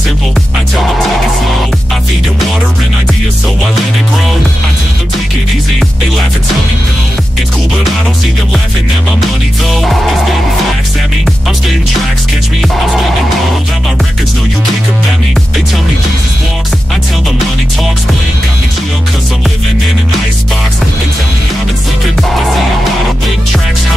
simple. I tell them